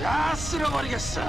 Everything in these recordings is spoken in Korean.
다 쓸어버리겠어.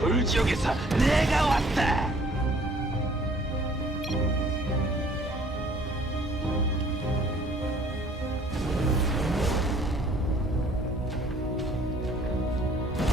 불지역에서 내가 왔다.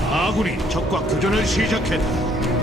아군이 적과 교전을 시작했다.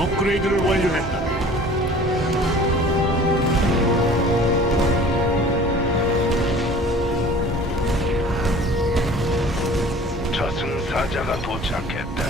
업그레이드를 완료했다. 저승사자가 도착했다.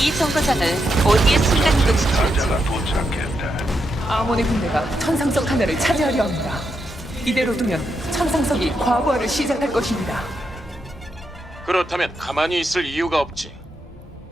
이 정거장을 어디에 순간이동 시킬지 사자가 도착했다. 아몬의 군대가 천상석 하나를 차지하려 합니다. 이대로 두면 천상석이 과부하를 시작할 것입니다. 그렇다면 가만히 있을 이유가 없지.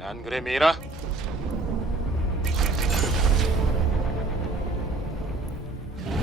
안 그래, 미라?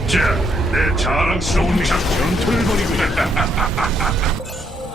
자, 내 자랑스러운 작품. 전투를 벌이고 있다.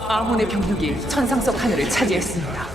아몬의 병력이 천상석 하나를 차지했습니다.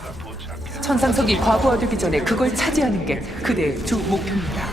천상석이 과부하되기 전에 그걸 차지하는 게 그대의 주 목표입니다.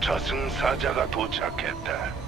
저승사자가 도착했다.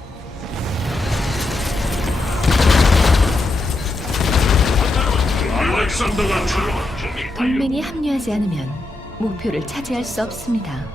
준비 완료. 동맹이 합류하지 않으면 목표를 차지할 수 없습니다.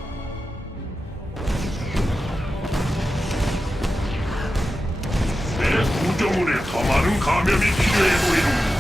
내 구조물에 더 많은 감염이 필요해 보이는.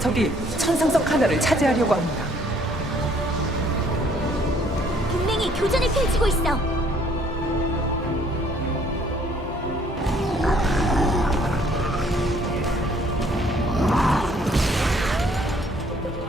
적이 천상석 하나를 차지하려고 합니다. 동맹이 교전을 펼치고 있어.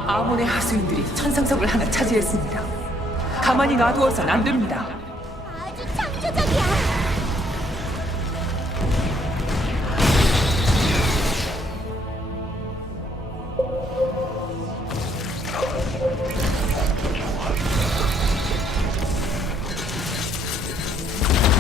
아몬의 하수인들이 천상석을 하나 차지했습니다. 가만히 놔두어선 안 됩니다. 아주 창조적이야.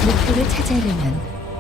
목표를 차지하려면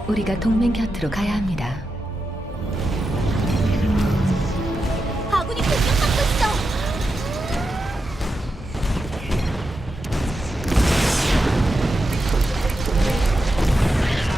우리가 동맹 곁으로 가야 합니다. 아군이 공격받고 있어.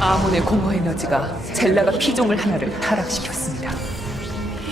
아몬의 공허 에너지가 젤라가 피조물 하나를 타락시켰습니다.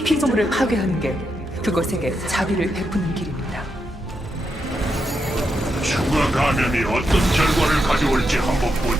피조물을 파괴하는 게 그것에게 자비를 베푸는 길입니다. 추가 감염이 어떤 결과를 가져올지 한번 보지.